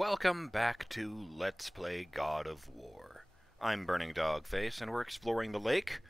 welcome back to Let's Play God of War. I'm Burning Dogface, and we're exploring the lake.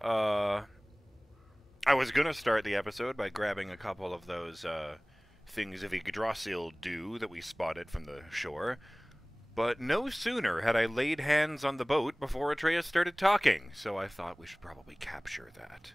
Uh, I was gonna start the episode by grabbing a couple of those, uh, things of Yggdrasil dew that we spotted from the shore, but no sooner had I laid hands on the boat before Atreus started talking, so I thought we should probably capture that.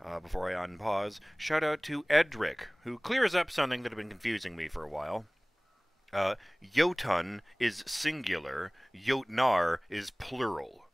Uh, before I unpause, shout out to Edric, who clears up something that had been confusing me for a while. Uh, Jotun is singular, Jotnar is plural.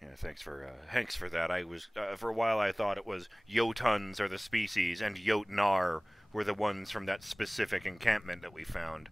Yeah, thanks for uh, thanks for that. I was uh, for a while I thought it was Jotuns are the species and Jotnar were the ones from that specific encampment that we found,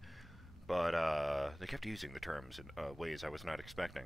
but uh, they kept using the terms in uh, ways I was not expecting.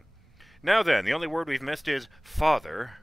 Now then, the only word we've missed is father.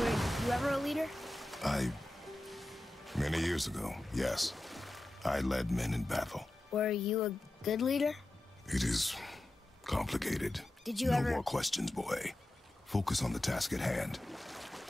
Were you ever a leader? I... Many years ago, yes. I led men in battle. Were you a good leader? It is... complicated. Did you no ever- more questions, boy. Focus on the task at hand.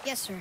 Yes, sir.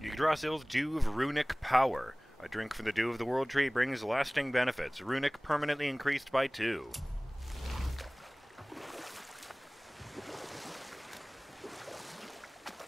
You draw Yggdrasil's Dew of Runic Power. A drink from the Dew of the World Tree brings lasting benefits. Runic permanently increased by two.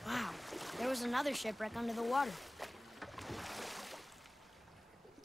Wow. There was another shipwreck under the water.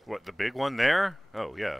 What, the big one there? Oh, yeah.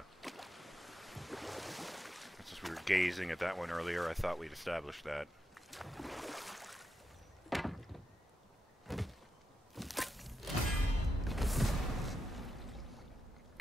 Since we were gazing at that one earlier, I thought we'd established that.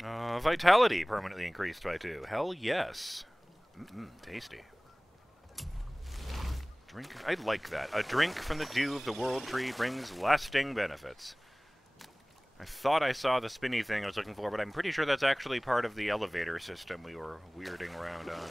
Uh, vitality permanently increased by two. Hell yes. Mm-mm, tasty. Drink. I like that. A drink from the dew of the world tree brings lasting benefits. I thought I saw the spinny thing I was looking for, but I'm pretty sure that's actually part of the elevator system we were weirding around on.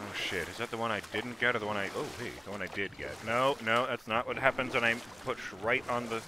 Oh shit, is that the one I didn't get or the one I... Oh, hey, the one I did get. No, no, that's not what happens when I push right on the...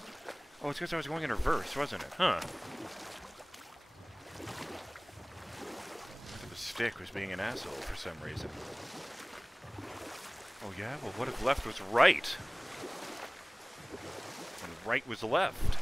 Oh, it's because I was going in reverse, wasn't it? Huh. Stick was being an asshole for some reason. Oh yeah? Well, what if left was right? And right was left?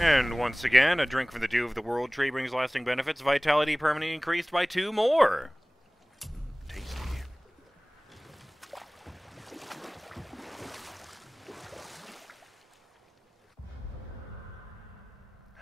And once again, a drink from the Dew of the World Tree brings lasting benefits. Vitality permanently increased by two more. Tasty.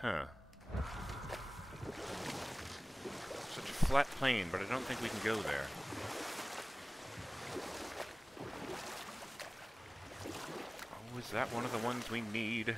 Huh. Such a flat plane, but I don't think we can go there. Oh, is that one of the ones we need?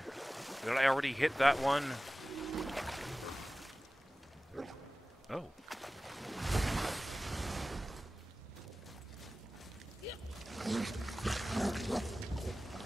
Did I already hit that one? Oh.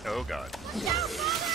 Oh god.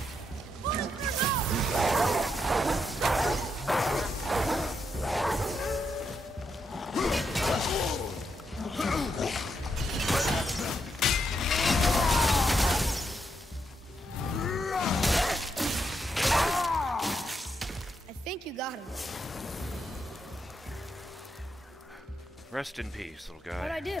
Rest in peace, little guy. What'd I do?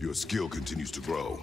Your skill continues to grow.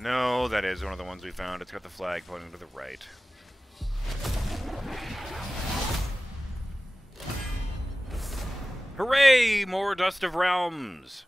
No, that is one of the ones we found. It's got the flag pointing to the right. Hooray! More Dust of Realms!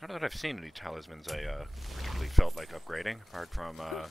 I don't know that I've seen any talismans I uh, particularly felt like upgrading, apart from, uh...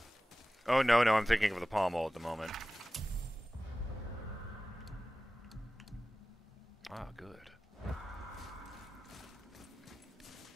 Oh, no, no, I'm thinking of the pommel at the moment. Ah, good.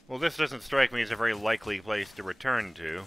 Well, this doesn't strike me as a very likely place to return to.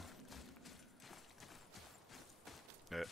Uh. Is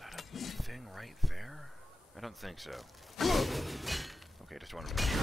that a thing right there? I don't think so. Okay, just wanted to make sure.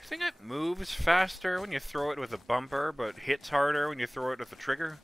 I think it moves faster when you throw it with a bumper, but hits harder when you throw it with a trigger.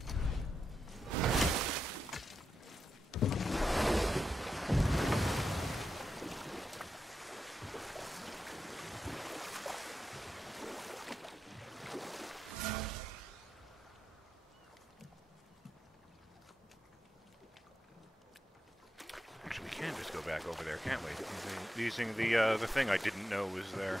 Actually, we can just go back over there, can't we? Using- the, uh, the thing I didn't know was there.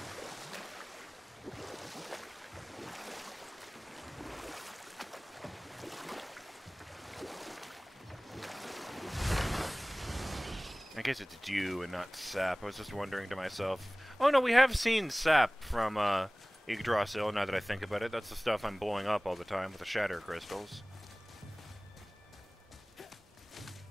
I guess it's dew and not sap. I was just wondering to myself. Oh no, we have seen sap from uh, Yggdrasil. Now that I think about it, that's the stuff I'm blowing up all the time with the shatter crystals.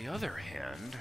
The other hand,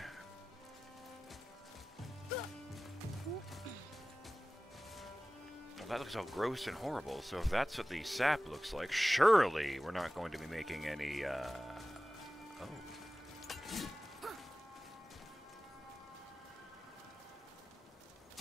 well, that looks all gross and horrible. So if that's what the sap looks like, surely we're not going to be making any. Uh...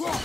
Oh.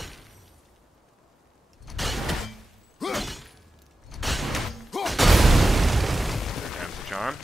There comes the charm.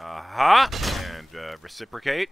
Aha! And uh, reciprocate.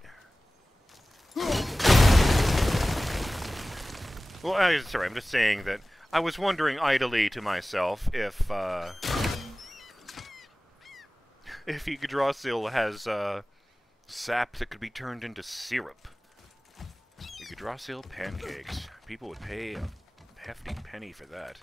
Well, uh, sorry, I'm just saying that I was wondering idly to myself if, uh, if Yggdrasil has, uh, sap that could be turned into syrup. Yggdrasil pancakes. People would pay a hefty penny for that.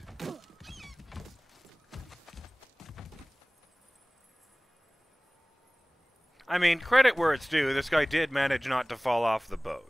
I mean, credit where it's due, this guy did manage not to fall off the boat.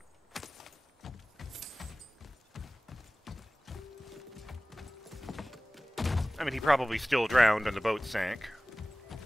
I mean, he probably still drowned and the boat sank.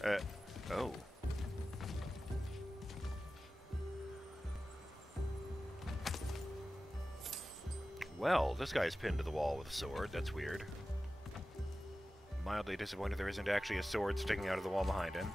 Uh, oh. Well, this guy's pinned to the wall with a sword. That's weird. Mildly disappointed there isn't actually a sword sticking out of the wall behind him.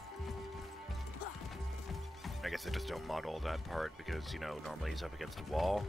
I guess I just don't model that part because, you know, normally he's up against a wall.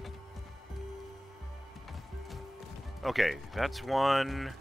Okay, that's one.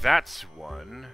That's one.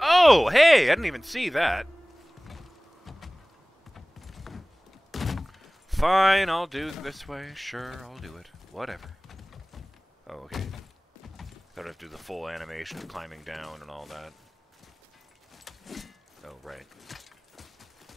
Oh, hey! I didn't even see that. Fine, I'll do this way. Sure, I'll do it. Whatever. Oh, okay. I'd have to do the full animation of climbing down and all that. Oh, right.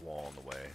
Wall in the way.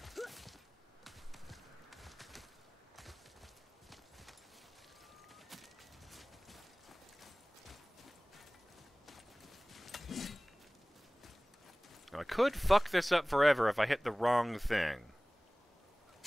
Now, I could fuck this up forever if I hit the wrong thing.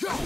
And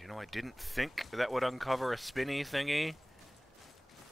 you know, I didn't think that would uncover a spinny thingy.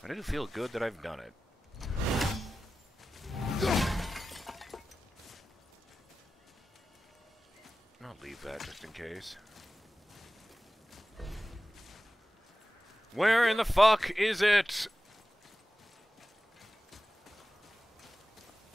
I do feel good that I've done it. I'll leave that just in case. Where in the fuck is it?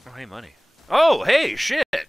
Oh, hey, money. Oh, hey, shit! Okay,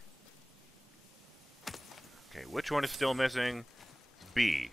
which one is still missing? B.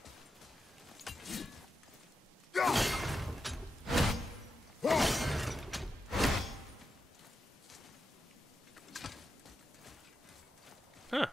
Huh.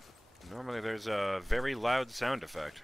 There's a very loud sound effect.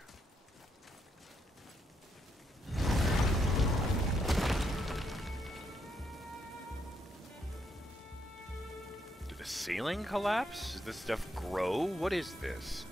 Did the ceiling collapse? Does this stuff grow? What is this?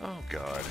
Oh god.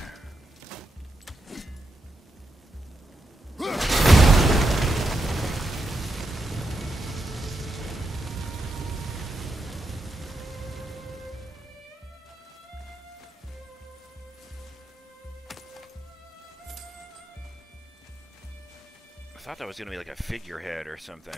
Thought that was gonna be like a figurehead or something.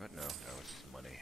But no, that was money.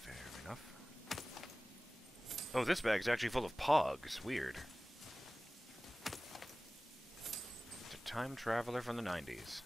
Fair enough. Oh, this bag's actually full of pogs. Weird. It's a time traveler from the 90s.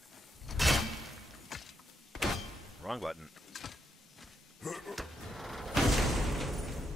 Wrong button.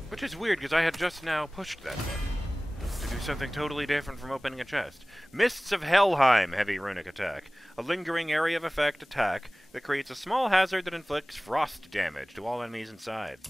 Which is weird, because I had just now pushed that button. Do something totally different from opening a chest. Mists of Helheim, heavy runic attack. A lingering area of effect attack. that creates a small hazard that inflicts frost damage to all enemies inside.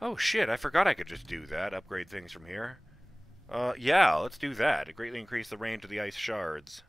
Oh shit, I forgot I could just do that, upgrade things from here. Uh, yeah, let's do that. It greatly increased the range of the ice shards.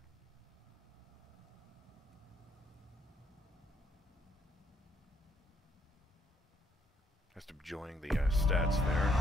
Just enjoying the uh, stats there.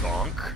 Bonk.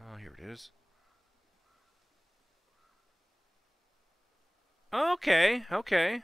Oh, here it is. Okay, okay.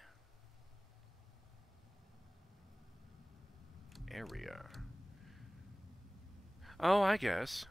Area. Oh, I guess.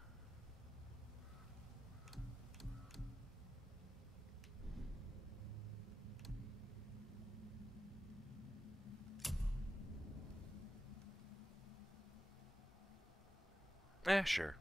Eh, sure.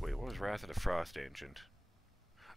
Wait, what was Wrath of the Frost Ancient?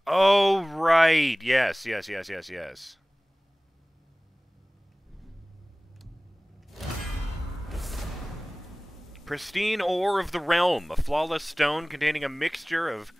Oh, right! Yes, yes, yes, yes, yes. Pristine Ore of the Realm, a flawless stone containing a mixture of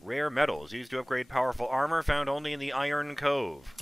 rare metals used to upgrade powerful armor found only in the Iron Cove.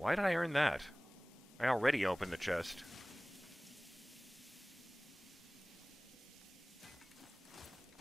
Why did I earn that? I already opened the chest.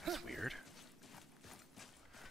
That's weird.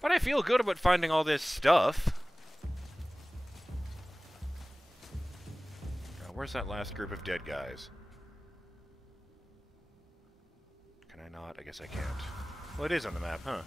But I feel good about finding all this stuff. Now, where's that last group of dead guys? Can I not? I guess I can't. Well, it is on the map, huh?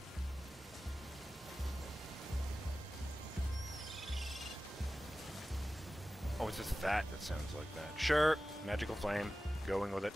Oh, it's just that that sounds like that. Sure, magical flame. Going with it.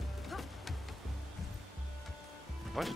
What?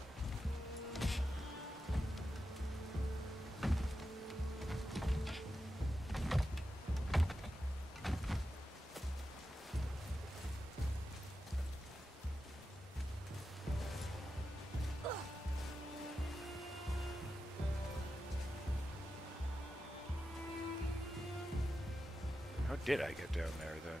Did I get down there then?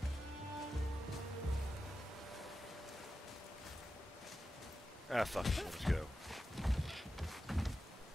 Ah, fuck. Let's go.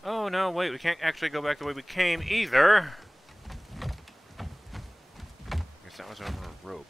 Oh, no, wait. We can't actually go back the way we came either. Guess that was over a rope.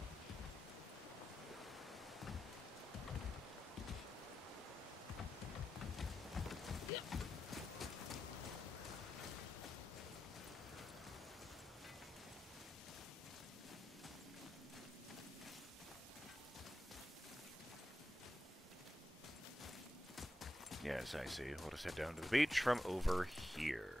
Yes, I see. We'll just head down to the beach from over here.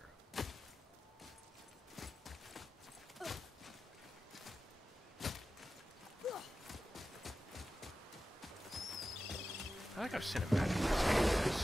I like how cinematic this.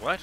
What?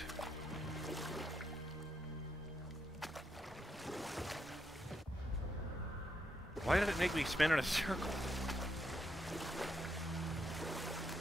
Make me spin in a circle?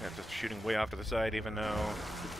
Yeah, just shooting way off to the side even though...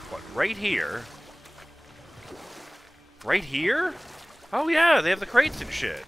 What, right here? Right here? Oh yeah, they have the crates and shit.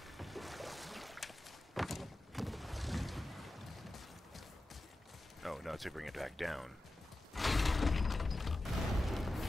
Oh, no, it's to bring it back down.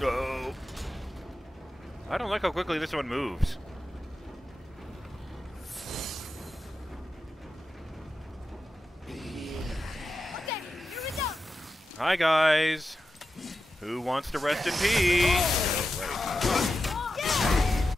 Oh! I don't like how quickly this one moves. Okay, here we go. Hi guys. Who wants to rest in peace?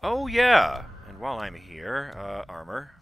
Oh. Yeah. And while I'm here, uh, armor.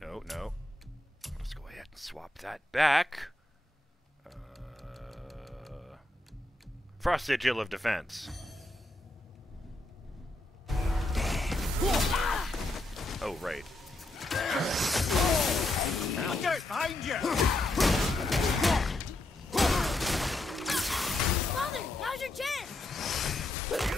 No, no. Let's go ahead and swap that back. Uh, Frost Sigil of Defense. Oh, right. Get behind you!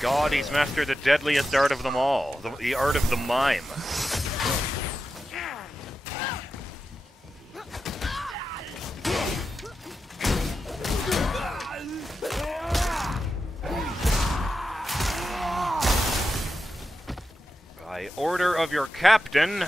God, he's mastered the deadliest art of them all. The, the art of the mime. Of your captain,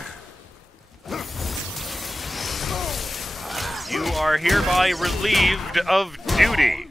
you are hereby relieved of duty.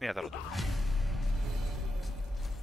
Yeah, that'll do.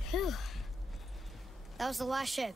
Whew. That was the last ship.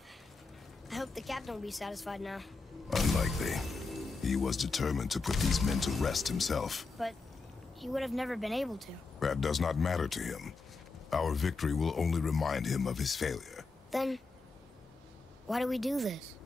I hope the captain will be satisfied now. Unlikely. He was determined to put these men to rest himself. But he would have never been able to. That does not matter to him. Our victory will only remind him of his failure. Then, why do we do this?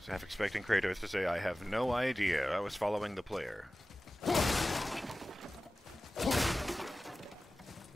So half expecting Kratos to say, I have no idea. I was following the player.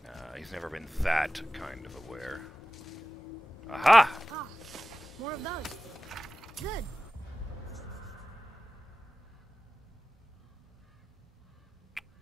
Nah, he's never been that kind of aware. Aha! Ah, more of those. Good.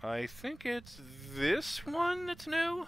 I think it's this one that's new?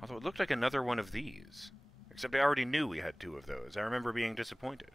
Although it looked like another one of these. Except I already knew we had two of those. I remember being disappointed.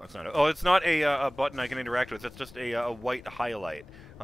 That's not a, oh, it's not a, uh, a button I can interact with. It's just a, uh, a white highlight.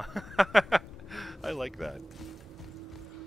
I like that.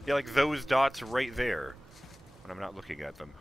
Yeah, like those dots right there. When I'm not looking at them.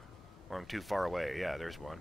Or I'm too far away. Yeah, there's one.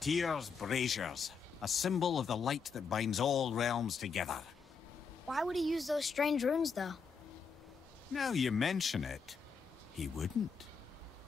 Tyr's, braziers, a symbol of the light that binds all realms together. Why would he use those strange runes, though? Now you mention it, he wouldn't.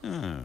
Huh.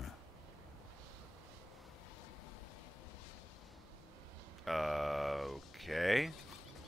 Uh, okay.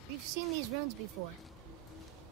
We've seen these runes before.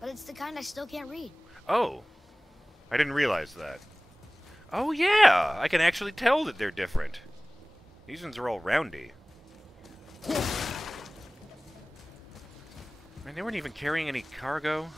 But it's the kind I still can't read. Oh. I didn't realize that. Oh, yeah! I can actually tell that they're different. These ones are all roundy. I mean, they weren't even carrying any cargo.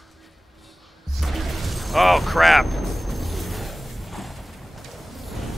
Oh, crap!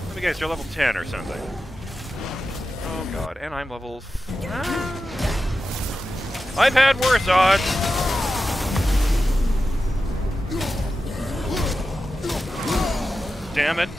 Let me guess, you're level 10 or something. Oh, God. And I'm level... Ah. I've had worse odds! Damn it.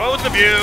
Both of you!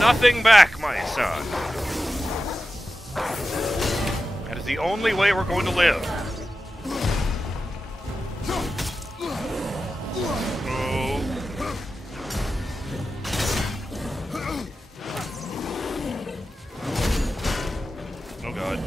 Nothing back, my son. That is the only way we're going to live. Oh. Oh god.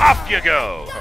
Off you go!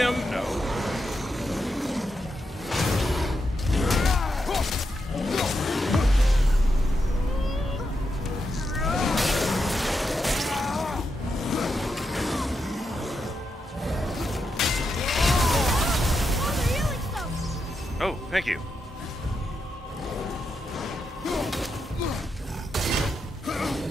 Him. No.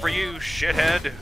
For you, shithead.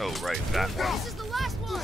Oh, right, that one. This is the last one!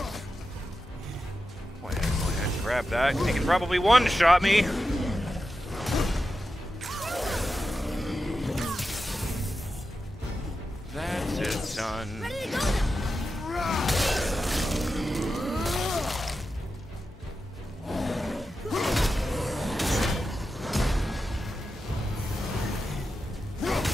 Go ahead, go ahead, grab that. He can probably one-shot me. That's it, son.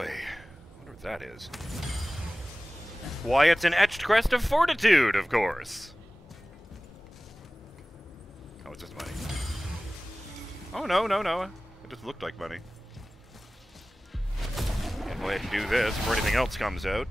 Boy. wonder what that is. Why, it's an etched crest of fortitude, of course. Oh, it's just money. Oh, no, no, no. It just looked like money. And ahead and do this before anything else comes out.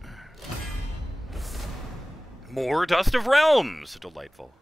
More Dust of Realms! Delightful.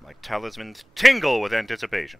My talismans tingle with anticipation.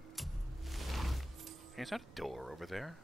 Hey, is that a door over there?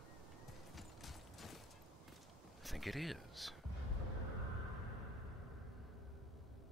Think it is.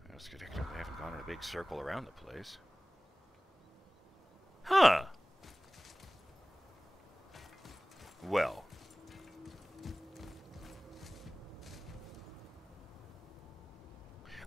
I was I haven't gone in a big circle around the place. Huh. Well.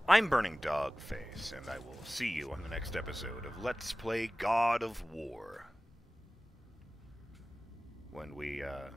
I'm Burning Dogface, and I will see you on the next episode of Let's Play God of War. When we, uh...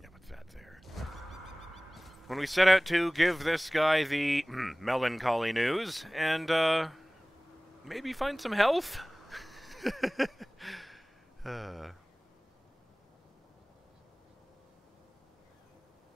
Yeah, put that there. When we set out to give this guy the melancholy news, and, uh... Maybe find some health? uh...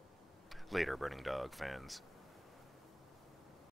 Later, Burning Dog fans.